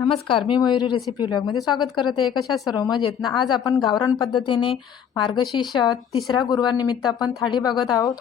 नमस्कार मी मयुरी रेसिपी ब्लॉगमध्ये स्वागत करत आहे. कशा सर्व मजेत? ना आज आपण गावरान पद्धतीने मार्गशीर्ष तिसऱ्या गुरुवारनिमित्त आपण थाळी बघत आहोत.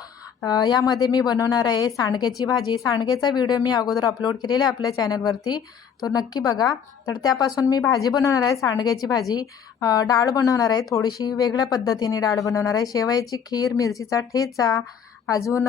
यामध्ये मी बनवणार आहे सांडग्याची भाजी. सांडग्याचा व्हिडिओ मी अगोदर अपलोड केलेला आहे आपल्या चॅनलवरती तो नक्की बघा. तर त्यापासून मी भाजी बनवणार आहे सांडग्याची भाजी. डाळ बनवणार आहे थोडीशी वेगळ्या पद्धतीने डाळ बनवणार आहे. शेवयाची खीर मिरचीचा ठेचा अजून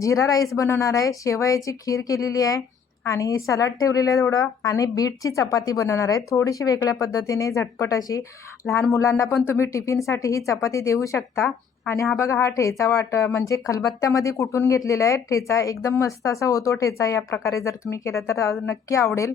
जिरा राईस बनवणार आहे. शेवयाची खीर केलेली आहे. आणि सलाड ठेवलेलं आहे थोडं. आणि बीटची चपाती बनवणार आहे. थोडीशी वेगळ्या पद्धतीने झटपट अशी. लहान मुलांना पण तुम्ही टिफिनसाठी ही चपाती देऊ शकता. आणि हा बघा हा ठेचा वाट म्हणजे खलबत्त्यामध्ये कुटून घेतलेला आहे. ठेचा एकदम मस्त असा होतो. ठेचा या प्रकारे जर तुम्ही केलं तर नक्की आवडेल.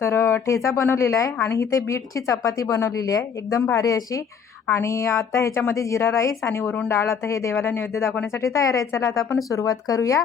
तर ठेचा बनवलेला आहे आणि इथे बीटची चपाती बनवलेली आहे. एकदम भारी अशी. आणि आता ह्याच्यामध्ये जिरा राईस आणि वरून डाळ. आता हे देवाला नैवेद्य दाखवण्यासाठी तयार आहे. चला आता आपण सुरुवात करूया.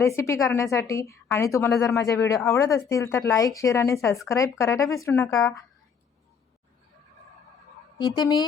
रेसिपी करण्यासाठी. आणि तुम्हाला जर माझे व्हिडिओ आवडत असतील तर लाईक शेअर आणि सबस्क्राईब करायला विसरू नका. इथे मी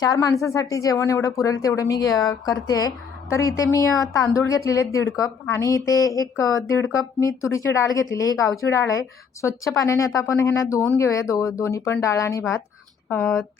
चार माणसांसाठी जेवण एवढं पुरेल तेवढं मी करते. आहे तर इथे मी तांदूळ घेतलेले आहेत दीड कप आणि इथे एक दीड कप मी तुरीची डाळ घेतलेली आहे. ही गावची डाळ आहे. स्वच्छ पाण्याने आता आपण ह्यांना धुवून घेऊया. दो दोन्ही पण डाळ आणि भात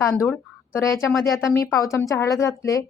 तांदूळ. तर याच्यामध्ये आता मी पाव चमचा हळद घातले.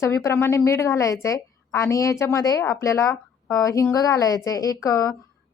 चवीप्रमाणे मीठ घालायचं आहे आणि याच्यामध्ये आपल्याला हिंग घालायचं. एक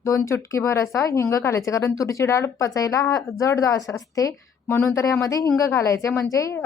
दोन चुटकीभर असं हिंग घालायचं. कारण तुरीची डाळ पचायला हा जड अस- असते. म्हणून तर ह्यामध्ये हिंग घालायचे. म्हणजे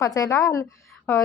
पचायला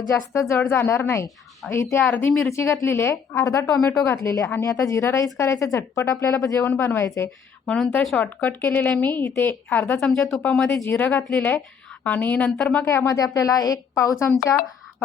जास्त जड जाणार नाही. इथे अर्धी मिरची घातलेली आहे. अर्धा टोमॅटो घातलेले आहे. आणि आता जिरा राईस करायचं. झटपट आपल्याला जेवण बनवायचं आहे म्हणून तर शॉर्टकट केलेलं आहे मी. इथे अर्धा चमचा तुपामध्ये जिरं घातलेलं आहे. आणि नंतर मग यामध्ये आपल्याला एक पाव चमचा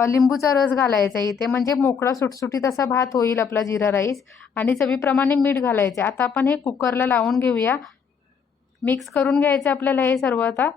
लिंबूचा रस घालायचा आहे इथे. म्हणजे मोकळा सुटसुटीत असा भात होईल आपला जिरा राईस आणि चवीप्रमाणे मीठ घालायचे. आता आपण हे कुकरला लावून घेऊया. मिक्स करून घ्यायचं आपल्याला हे सर्व आता.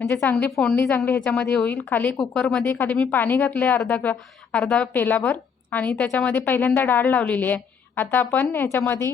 म्हणजे चांगली फोडणी चांगली ह्याच्यामध्ये होईल. खाली कुकरमध्ये खाली मी पाणी घातलं आहे अर्धा अर्धा पेलाभर आणि त्याच्यामध्ये पहिल्यांदा डाळ लावलेली आहे. आता आपण ह्याच्यामध्ये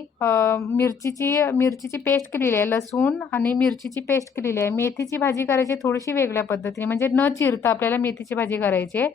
मिरचीची मिरचीची पेस्ट केलेली आहे. लसूण आणि मिरचीची पेस्ट केलेली आहे. मेथीची भाजी करायची थोडीशी वेगळ्या पद्धतीने. म्हणजे न चिरता आपल्याला मेथीची भाजी करायची आहे.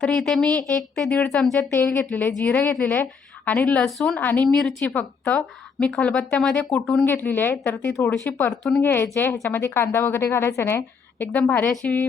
तर इथे मी एक ते दीड चमचे तेल घेतलेले आहे जिरं घेतलेले आहे आणि लसूण आणि मिरची फक्त मी खलबत्त्यामध्ये कुटून घेतलेली आहे. तर ती थोडीशी परतून घ्यायची आहे. ह्याच्यामध्ये कांदा वगैरे घालायचा नाही. एकदम भारी अशी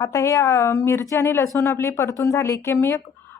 आता हे मिरची आणि लसूण आपली परतून झाली की मी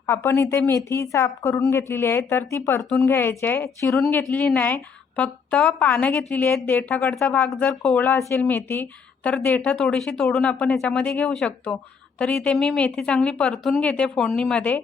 आपण इथे मेथी साफ करून घेतलेली आहे. तर ती परतून घ्यायची आहे. चिरून घेतलेली नाही. फक्त पानं घेतलेली आहेत. देठाकडचा भाग जर कोवळा असेल मेथी तर देठं थोडीशी तोडून आपण ह्याच्यामध्ये घेऊ शकतो. तर इथे मी मेथी चांगली परतून घेते फोडणीमध्ये.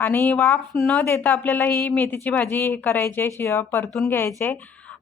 आणि वाफ न देता आपल्याला ही मेथीची भाजी हे करायची आहे शि परतून घ्यायचे.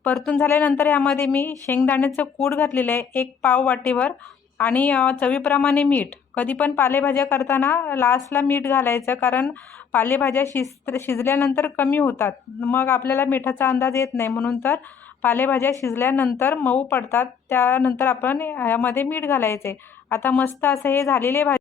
परतून झाल्यानंतर यामध्ये मी शेंगदाण्याचं कूड घातलेलं आहे एक पाव वाटीवर. आणि चवीप्रमाणे मीठ. कधी पण पालेभाज्या करताना लास्टला मीठ घालायचं कारण पालेभाज्या शिज शिजल्यानंतर कमी होतात. मग आपल्याला मिठाचा अंदाज येत नाही. म्हणून तर पालेभाज्या शिजल्यानंतर मऊ पडतात. त्यानंतर आपण ह्यामध्ये मीठ घालायचे. आता मस्त असं हे झालेले भाजी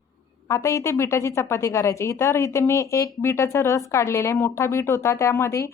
आता इथे बीटाची चपाती करायची. इतर इथे मी एक बीटाचा रस काढलेला आहे. मोठा बीट होता त्यामध्ये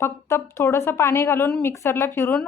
फक्त थोडंसं पाणी घालून मिक्सरला फिरून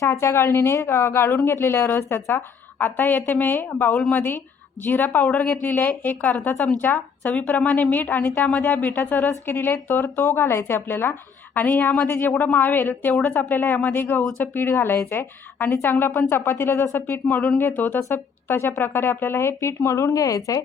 चहाच्या गाळणीने गाळून घेतलेला आहे रस त्याचा. आता येथे मी बाऊलमध्ये जिरा पावडर घेतलेली आहे एक अर्धा चमचा चवीप्रमाणे मीठ आणि त्यामध्ये हा बिटाचा रस केलेला आहे तर तो घालायचा आहे आपल्याला. आणि ह्यामध्ये जेवढं मावेल तेवढंच आपल्याला ह्यामध्ये गहूचं पीठ घालायचं आहे. आणि चांगलं आपण चपातीला जसं पीठ मळून घेतो तसं तशा प्रकारे आपल्याला हे पीठ मळून घ्यायचं आहे.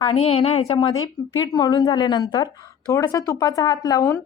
आणि हे ना ह्याच्यामध्ये पीठ मळून झाल्यानंतर थोडंसं तुपाचा हात लावून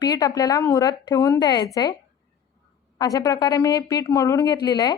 पीठ आपल्याला मुरत ठेवून द्यायचं आहे. अशा प्रकारे मी हे पीठ मळून घेतलेलं आहे.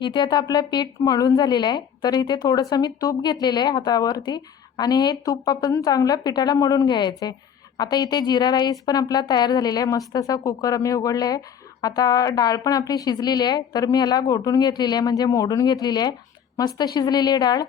इथे आता आपलं पीठ मळून झालेलं आहे. तर इथे थोडंसं मी तूप घेतलेलं आहे हातावरती आणि हे तूप आपण चांगलं पिठाला मळून घ्यायचं आहे. आता इथे जिरा राईस पण आपला तयार झालेला आहे. मस्त असं कुकर आम्ही उघडलं आहे. आता डाळ पण आपली शिजलेली आहे. तर मी ह्याला घोटून घेतलेली आहे म्हणजे मोडून घेतलेली आहे. मस्त शिजलेली आहे डाळ.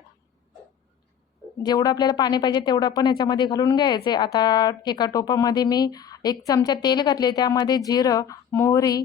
जेवढं आपल्याला पाणी पाहिजे तेवढं आपण याच्यामध्ये घालून घ्यायचे आता एका टोपामध्ये मी एक चमचा तेल घातले त्यामध्ये जिरं मोहरी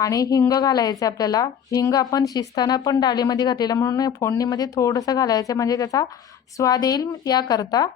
आणि हिंग घालायचं आपल्याला. हिंग आपण शिजताना पण डाळीमध्ये घातलेलं म्हणून फोडणीमध्ये थोडंसं घालायचं म्हणजे त्याचा स्वाद येईल याकरता.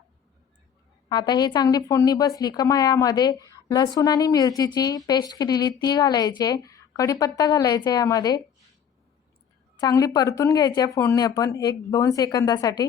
आता हे चांगली फोडणी बसली का मग यामध्ये लसूण आणि मिरचीची पेस्ट केलेली ती घालायची. आहे कढीपत्ता घालायचा आहे यामध्ये. चांगली परतून घ्यायची आहे फोडणी आपण एक दोन सेकंदासाठी.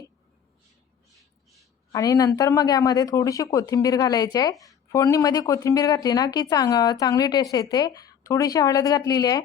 आणि नंतर मग यामध्ये थोडीशी कोथिंबीर घालायची आहे. फोडणीमध्ये कोथिंबीर घातली ना की चांग चांगली टेस्ट येते. थोडीशी हळद घातलेली आहे.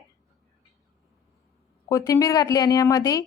कोथिंबीर घातली आणि यामध्ये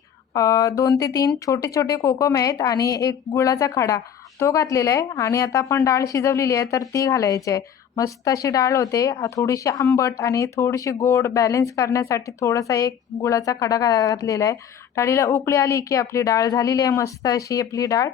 दोन ते तीन छोटे छोटे कोकम आहेत आणि एक गुळाचा खडा. तो घातलेला आहे आणि आता आपण डाळ शिजवलेली आहे तर ती घालायची आहे. मस्त अशी डाळ होते. थोडीशी आंबट आणि थोडीशी गोड बॅलेन्स करण्यासाठी थोडासा एक गुळाचा खडा घा- घातलेला आहे. डाळीला उकळी आली की आपली डाळ झालेली आहे मस्त अशी आपली डाळ.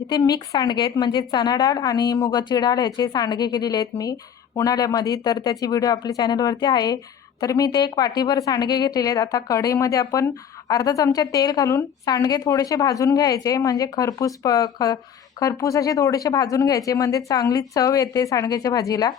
इथे मिक्स सांडगे आहेत म्हणजे चणा डाळ आणि मुगाची डाळ ह्याचे सांडगे केलेले आहेत मी. उन्हाळ्यामध्ये तर त्याची व्हिडिओ आपल्या चॅनलवरती आहे. तर मी ते एक वाटीभर सांडगे घेतलेले आहेत. आता कढईमध्ये आपण अर्धा चमचा तेल घालून सांडगे थोडेसे भाजून घ्यायचे. म्हणजे खरपूस प ख खरपूस असे थोडेसे भाजून घ्यायचे. म्हणजे चांगली चव येते सांडग्याच्या भाजीला.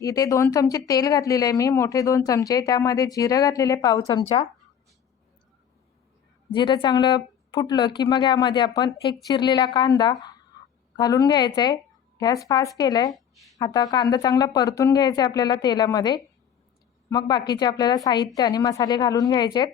इथे दोन चमचे तेल घातलेले आहे मी. मोठे दोन चमचे. त्यामध्ये जिरं घातलेले पाव चमचा. जिरं चांगलं फुटलं की मग यामध्ये आपण एक चिरलेला कांदा घालून घ्यायचा आहे. गॅस फास्ट केला आहे आता कांदा चांगला परतून घ्यायचा आहे आपल्याला तेलामध्ये. मग बाकीचे आपल्याला साहित्य आणि मसाले घालून घ्यायचे आहेत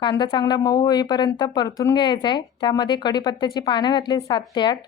कांदा चांगला मऊ होईपर्यंत परतून घ्यायचा आहे. त्यामध्ये कढीपत्त्याची पानं घातली सात ते आठ.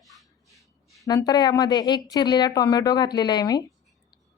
नंतर यामध्ये एक चिरलेला टोमॅटो घातलेला आहे मी.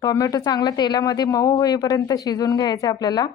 टोमॅटो चांगला तेलामध्ये मऊ होईपर्यंत शिजवून घ्यायचं आहे आपल्याला.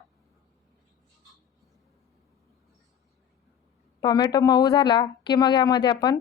टोमॅटो मऊ झाला की मग यामध्ये आपण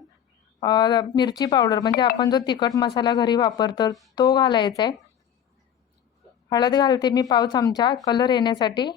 मिरची पावडर म्हणजे आपण जो तिखट मसाला घरी वापरतो तो घालायचा आहे. हळद घालते मी पाव चमचा कलर येण्यासाठी.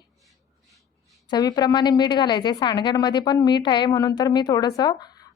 चवीप्रमाणे मीठ घालायचं आहे सांडग्यांमध्ये पण मीठ आहे म्हणून तर मी थोडंसं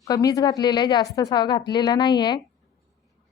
कमीच घातलेलं आहे जास्त सा घातलेलं नाही आहे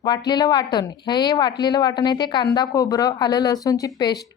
वाटलेलं वाटण हे वाटलेलं वाटण आहे ते कांदा खोबरं आलं लसूणची पेस्ट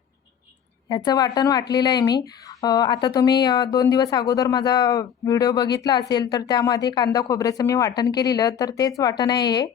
ह्याचं वाटण वाटलेलं आहे मी. आता तुम्ही दोन दिवस अगोदर माझा व्हिडिओ बघितला असेल तर त्यामध्ये कांदा खोबऱ्याचं मी वाटण केलेलं तर तेच वाटण आहे हे.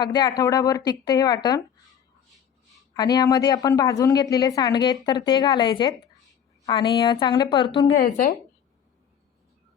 अगदी आठवडाभर टिकतं हे वाटण. आणि यामध्ये आपण भाजून घेतलेले सांडगे आहेत तर ते घालायचे आहेत आणि चांगले परतून घ्यायचे. आहे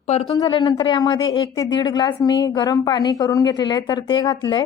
परतून झाल्यानंतर यामध्ये एक ते दीड ग्लास मी गरम पाणी करून घेतलेलं आहे तर ते घातलं आहे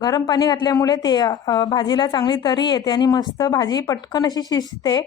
गरम पाणी घातल्यामुळे ते भाजीला चांगली तरी येते आणि मस्त भाजी पटकन अशी शिजते.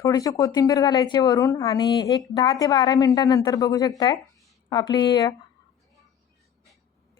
थोडीशी कोथिंबीर घालायची वरून आणि एक दहा ते बारा मिनटानंतर बघू शकताय आपली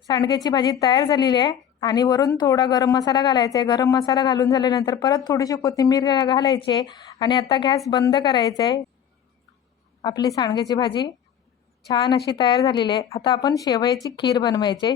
सांडग्याची भाजी तयार झालेली आहे आणि वरून थोडा गरम मसाला घालायचा आहे. गरम मसाला घालून झाल्यानंतर परत थोडीशी कोथिंबीर घालायची आहे आणि आता गॅस बंद करायचा आहे. आपली सांडग्याची भाजी छान अशी तयार झालेली आहे. आता आपण शेवयाची खीर बनवायची आहे.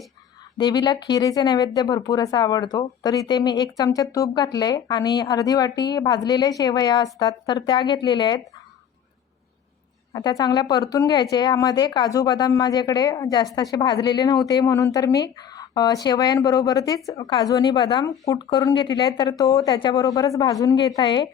देवीला खिरीचे नैवेद्य भरपूर असा आवडतो. तर इथे मी एक चमचा तूप घातले आणि अर्धी वाटी भाजलेल्या शेवया असतात तर त्या घेतलेल्या आहेत. त्या चांगल्या परतून घ्यायचे. यामध्ये काजू बदाम माझ्याकडे जास्त असे भाजलेले नव्हते म्हणून तर मी शेवयांबरोबर तीच काजू आणि बदाम कूट करून घेतलेले आहे तर तो त्याच्याबरोबरच भाजून घेत आहे.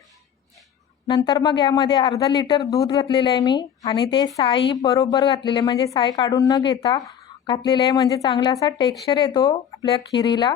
नंतर मग यामध्ये अर्धा लिटर दूध घातलेलं आहे मी आणि ते साई बरोबर घातलेले आहे. म्हणजे साई काढून न घेता घातलेलं आहे. म्हणजे चांगला असा टेक्स्चर येतो आपल्या खिरीला.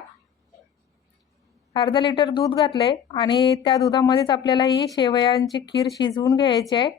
अर्धा लिटर दूध घातलं आहे आणि त्या दुधामध्येच आपल्याला ही शेवयांची खीर शिजवून घ्यायची आहे.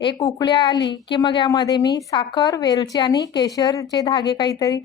एक उकळ्या आली की मग यामध्ये मी साखर वेलची आणि केशरचे धागे काहीतरी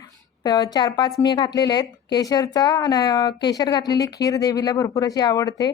चार पाच मी घातलेले आहेत. केशरचा केशर घातलेली खीर देवीला भरपूर अशी आवडते.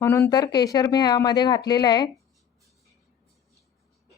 म्हणून तर केशर मी ह्यामध्ये घातलेलं आहे.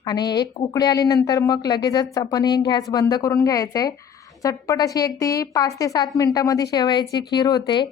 आणि एक उकळी आल्यानंतर मग लगेचच आपण हे गॅस बंद करून घ्यायचं. आहे झटपट अशी एक ती पाच ते सात मिनटामध्ये शेवायची खीर होते.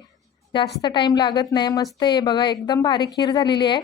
जास्त टाईम लागत नाही. मस्त आहे बघा. एकदम भारी खीर झालेली आहे.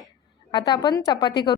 आता आपण चपाती करू.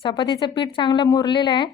चपातीचं पीठ चांगलं मुरलेलं आहे.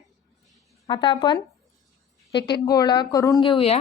आता आपण एक एक गोळा करून घेऊया.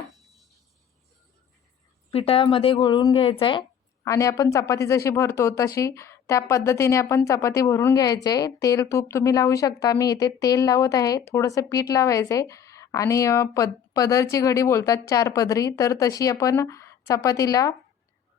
पिठामध्ये घोळून घ्यायचं आहे. आणि आपण चपाती जशी भरतो तशी त्या पद्धतीने आपण चपाती भरून घ्यायचे. तेल तूप तुम्ही लावू शकता. मी इथे तेल लावत आहे. थोडंसं पीठ लावायचे. आणि पद पदरची घडी बोलतात चार पदरी. तर तशी आपण चपातीला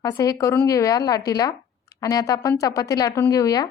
असं हे करून घेऊया लाटीला. आणि आता आपण चपाती लाटून घेऊया.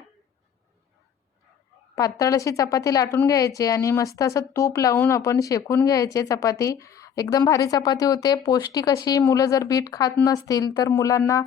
पातळ अशी चपाती लाटून घ्यायची आणि मस्त असं तूप लावून आपण शेकून घ्यायचे चपाती. एकदम भारी चपाती होते. पौष्टिक अशी मुलं जर बीट खात नसतील तर मुलांना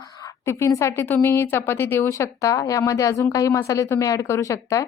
टिफिनसाठी तुम्ही ही चपाती देऊ शकता. यामध्ये अजून काही मसाले तुम्ही ॲड करू शकताय.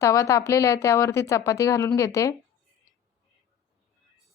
तवा तापलेला आहे त्यावरती चपाती घालून घेते.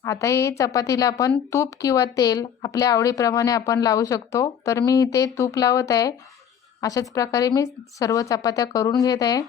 आता ही चपातीला आपण तूप किंवा तेल आपल्या आवडीप्रमाणे आपण लावू शकतो. तर मी इथे तूप लावत आहे. अशाच प्रकारे मी सर्व चपात्या करून घेत आहे.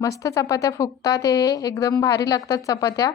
मस्त चपात्या फुगतात हे. एकदम भारी लागतात चपात्या.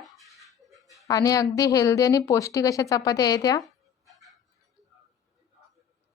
आणि अगदी हेल्दी आणि पौष्टिक अशा चपात्या आहेत त्या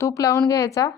तूप लावून घ्यायचा.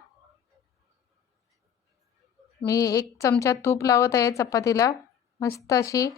मी एक चमचा तूप लावत आहे चपातीला. मस्त अशी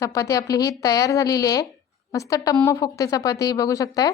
चपाती आपली ही तयार झालेली आहे. मस्त टम्म फुगते चपाती बघू शकताय?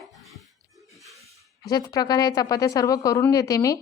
अशाच प्रकारे ह्या चपात्या सर्व करून घेते मी.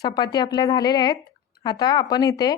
चपाती आपल्या झालेल्या आहेत. आता आपण इथे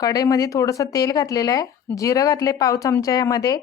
कढईमध्ये थोडंसं तेल घातलेलं आहे. जिरं घातले पाव चमचा यामध्ये.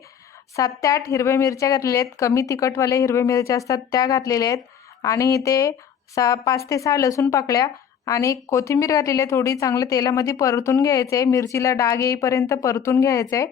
सात ते आठ हिरव्या मिरच्या घातलेल्या आहेत. कमी तिखटवाले हिरव्या मिरच्या असतात त्या घातलेल्या आहेत. आणि इथे सा पाच ते सहा लसूण पाकळ्या आणि कोथिंबीर घातलेली आहे थोडी चांगलं तेलामध्ये परतून घ्यायचं आहे मिरचीला डाग येईपर्यंत परतून घ्यायचं आहे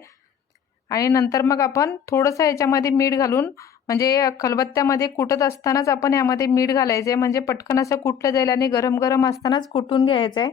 आणि नंतर मग आपण थोडंसं याच्यामध्ये मीठ घालून म्हणजे खलबत्त्यामध्ये कुटत असतानाच आपण यामध्ये मीठ घालायचं आहे म्हणजे पटकन असं कुटलं जाईल आणि गरम गरम असतानाच कुटून घ्यायचं आहे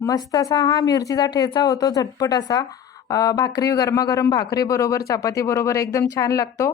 मस्त असा हा मिरचीचा ठेचा होतो झटपट असा. भाकरी गरमागरम भाकरीबरोबर चपातीबरोबर एकदम छान लागतो.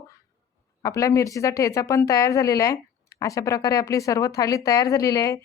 आपला मिरचीचा ठेचा पण तयार झालेला आहे. अशा प्रकारे आपली सर्व थाळी तयार झालेली आहे.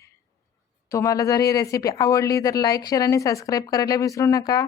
तुम्हाला जर ही रेसिपी आवडली तर लाईक शेअर आणि सबस्क्राईब करायला विसरू नका.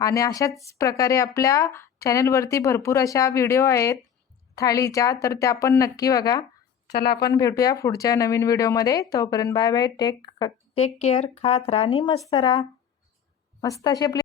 आणि अशाच प्रकारे आपल्या चॅनलवरती भरपूर अशा व्हिडिओ आहेत थाळीच्या तर त्या पण नक्की बघा. चला आपण भेटूया पुढच्या नवीन व्हिडिओमध्ये तोपर्यंत bye bye take take care खात राहा आणि मस्त राहा. मस्त अशी आपली